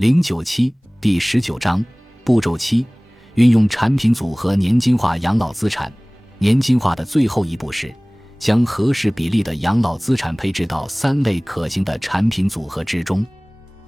零九七第十九章步骤七：运用产品组合年金化养老资产。年金化的最后一步是将合适比例的养老资产配置到三类可行的产品组合之中。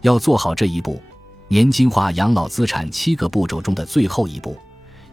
要做好这一步，年金化养老资产七个步骤中的最后一步，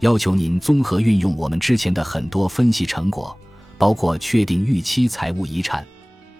要求您综合运用我们之前的很多分析成果，包括确定预期财务遗产。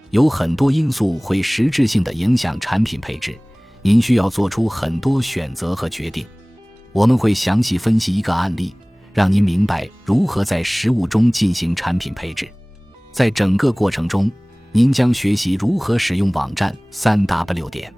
有很多因素会实质性的影响产品配置，您需要做出很多选择和决定。我们会详细分析一个案例，让您明白如何在实务中进行产品配置。在整个过程中，您将学习如何使用网站三 w 点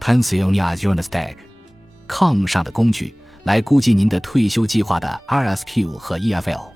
pensioniasunestag.com 上的工具来估计您的退休计划的 RSQ 和 EFL。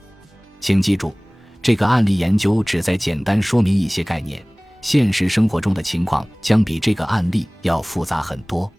请记住，这个案例研究旨在简单说明一些概念。现实生活中的情况将比这个案例要复杂很多。